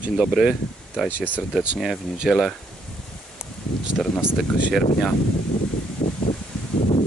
Dzień dobry, witajcie serdecznie w niedzielę 14 sierpnia.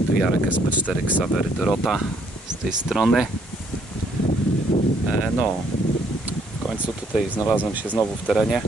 Tu Jarek SP4 Xavery Dorota z tej strony. E, no, w końcu tutaj znalazłem się znowu w terenie.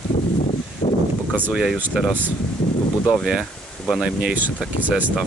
Pokazuję już teraz w budowie chyba najmniejszy taki zestaw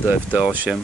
DFT8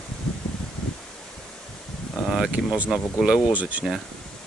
a jaki można w ogóle użyć, nie?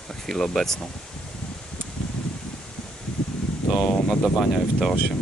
Na chwilę obecną do nadawania FT8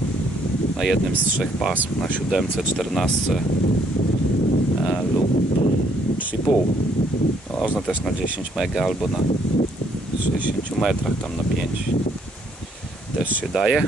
na jednym z trzech pasm, na 7, 14 e, lub 3,5 no, można też na 10 mega albo na 60 metrach tam na 5 też się daje.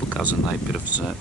Pokażę najpierw, że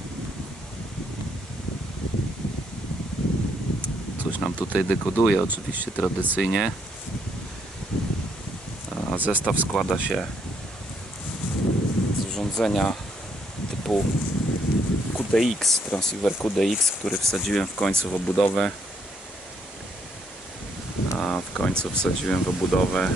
coś nam tutaj dekoduje oczywiście tradycyjnie. A zestaw składa się urządzenia typu QDX, transceiver QDX, który wsadziłem w końcu w obudowę. A w końcu wsadziłem w obudowę.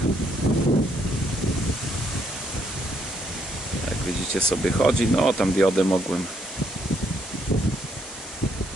Jak widzicie sobie chodzi, no tam diodę mogłem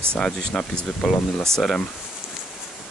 wsadzić, napis wypalony laserem.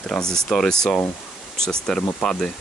Tranzystory są przez termopady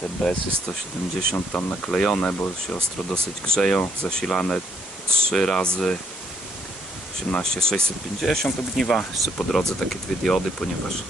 TBS 170 tam naklejone, bo się ostro dosyć grzeją, zasilane 3 razy 18650 ogniwa, jeszcze po drodze takie dwie diody, ponieważ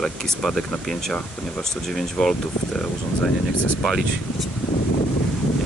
lekki spadek napięcia, ponieważ to 9V te urządzenie nie chce spalić.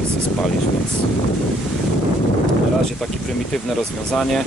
Nie chce spalić, więc na razie takie prymitywne rozwiązanie.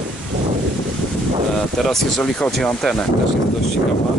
E, teraz jeżeli chodzi o antenę, też jest dość ciekawa.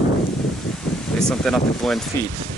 To jest antena typu end e,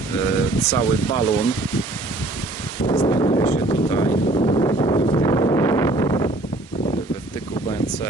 cały balon. Znajduje się tutaj we wtyku BNC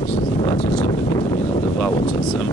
muszę zobaczyć żeby mi to nie nadawało czasem.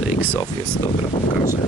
TX-off jest dobra pokażę.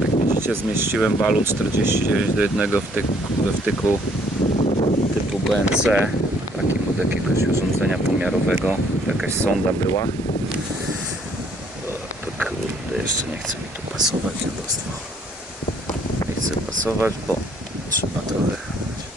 Jak widzicie zmieściłem balon 49 do 1 wtyku, we wtyku typu BNC takim od jakiegoś urządzenia pomiarowego. Jakaś sonda była jeszcze nie chce mi tu pasować dziadostwo. Nie chce pasować, bo trzeba trochę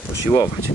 posiłować.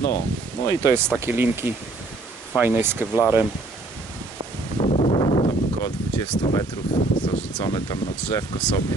No, no i to jest takie linki fajnej z kevlarem. Tam około 20 metrów zarzucone tam na drzewko sobie.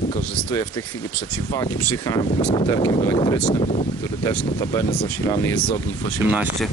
Wykorzystuję w tej chwili przeciwwagi. Przyjechałem tym skuterkiem elektrycznym, który też notabene zasilany jest z ogniw 18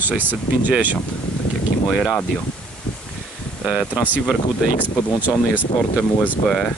650, tak jak i moje radio. E, Transceiver QDX podłączony jest portem USB e,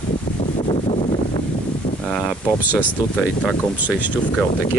poprzez tutaj taką przejściówkę OTG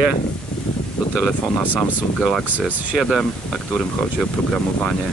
do telefona Samsung Galaxy S7, na którym chodzi o programowanie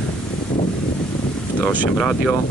w 8 radio.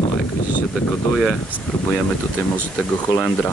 No, jak widzicie dekoduje. Spróbujemy tutaj może tego Holendra,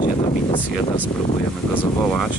gdzie na Minus 1 spróbujemy go zawołać.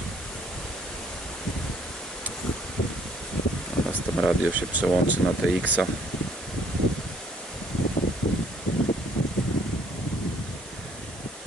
Teraz tam radio się przełączy na TX-a.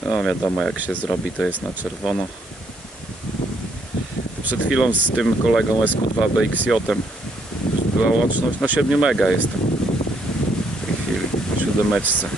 No wiadomo jak się zrobi to jest na czerwono. Przed chwilą z tym kolegą SQ2BXJ była łączność na 7 mega jestem w tej chwili po siódemeczce.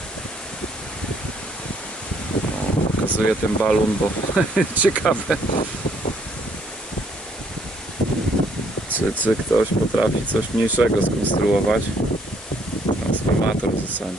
O, Pokazuję ten balon, bo ciekawe czy, czy ktoś potrafi coś mniejszego skonstruować? Transformator w zasadzie.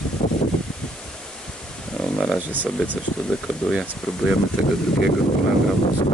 No, na razie sobie coś tu dekoduję spróbujemy tego drugiego może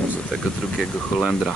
może tego drugiego Holendra.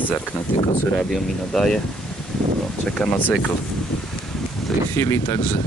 Zerknę tylko czy radio mi nadaje. No, czeka na cykl. W tej chwili także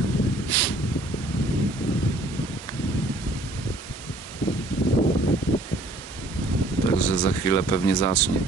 Także za chwilę pewnie zacznie.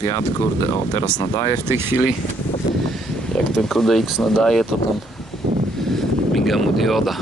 Wiatr, kurde, o teraz nadaje w tej chwili. Jak ten KDX nadaje, to tam miga mu dioda.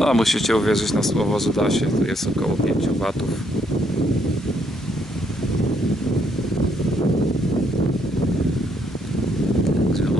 No, musicie uwierzyć na słowo, że da się. Tu jest około 5 watów.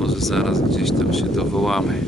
Może Zaraz gdzieś tam się dowołamy.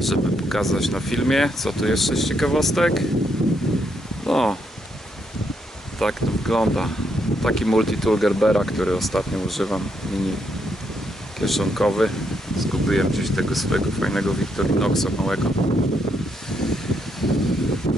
Żeby pokazać na filmie, co tu jeszcze z ciekawostek. No, tak to wygląda. Taki multitool Gerbera, który ostatnio używam, mini kieszonkowy. Zgubiłem gdzieś tego swojego fajnego Victorinoxa małego.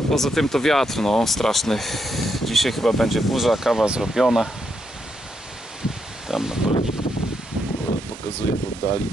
Poza tym to wiatr, no straszny. Dzisiaj chyba będzie burza, kawa zrobiona. Tam na policzku pokazuje w oddali.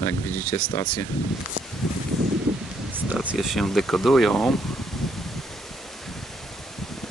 No, Jak widzicie stacje stacje się dekodują.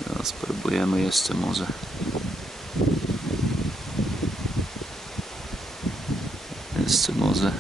Teraz spróbujemy jeszcze może jeszcze może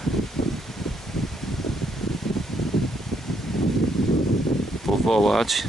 powołać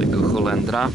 tego Holendra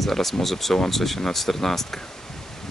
zaraz może przełączę się na 14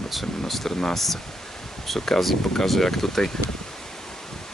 zobaczymy na 14 przy okazji pokażę jak tutaj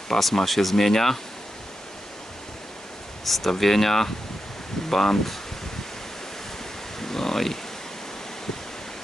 pasma się zmienia. Stawienia band. No i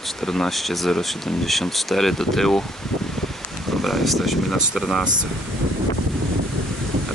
14074 do tyłu. Dobra jesteśmy na 14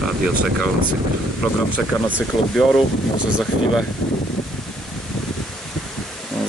radio czeka na cykl program czeka na cykl odbioru. Może za chwilę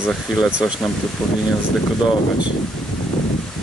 za chwilę coś nam tu powinien zdekodować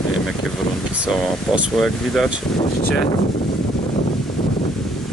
nie wiem jakie warunki są O, poszło jak widać widzicie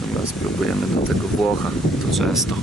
Dobra, spróbujemy do tego Włocha. To często.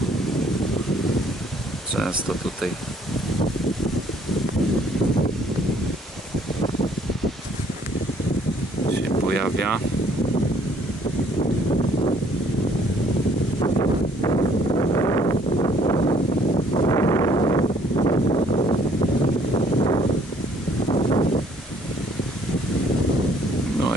Często tutaj. się pojawia.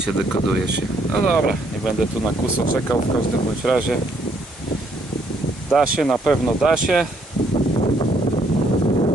Widzicie dekoduje się. No dobra, nie będę tu na kuso czekał w każdym bądź razie. Da się, na pewno da się.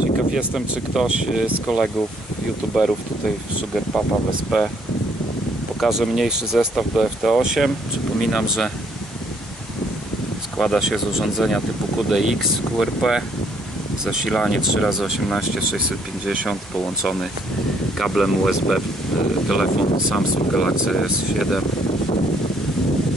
Ciekaw jestem czy ktoś y, z kolegów youtuberów tutaj Sugar Papa w SP pokaże mniejszy zestaw do FT8. Przypominam, że składa się z urządzenia typu QDX QRP zasilanie 3x18 650 połączony kablem USB y, telefon Samsung Galaxy S7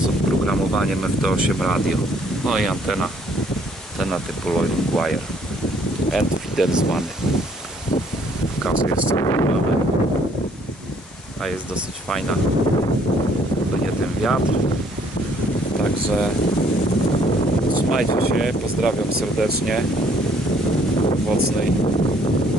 z oprogramowaniem FT8 radio. No i antena. Antena typu Loic Wire. End feeder zwany. Pokazuję z czego mamy a jest dosyć fajna. Nie ten wiatr. Także trzymajcie się. Pozdrawiam serdecznie mocnej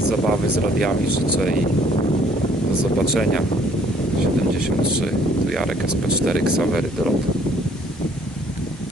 zabawy z radiami życzę i do zobaczenia. 73 tu Jarek SP4 Xavery do